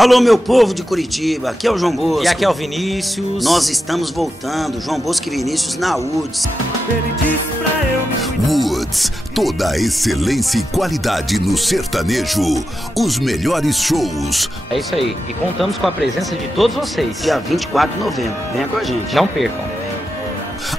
Alô, meu povo de Curitiba, aqui é o João Bosco. E aqui é o Vinícius. Nós estamos voltando, João Bosco e Vinícius na UDS. Ele disse pra eu me. Woods, toda a excelência e qualidade no sertanejo. Os melhores shows. É isso aí. E contamos com a presença de todos vocês. Dia 24 de novembro, venha com a gente. Não percam.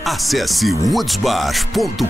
Acesse woodsbar.com.br.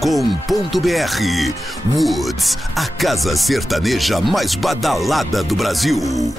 Woods, a casa sertaneja mais badalada do Brasil.